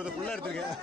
ஒரு புள்ள எடுத்திருக்கேன்.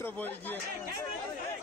outra, Borguinha. É, é, é,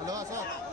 Alô, só.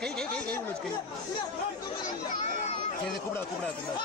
கை கை கை கை உள்ள வச்சு கை சரி கூப்பிடா கூப்பிடா கூப்பிடா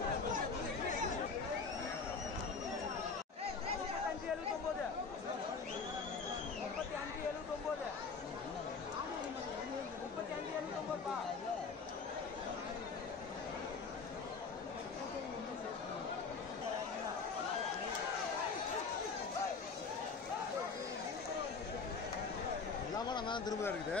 தான் திரும்ப இருக்குது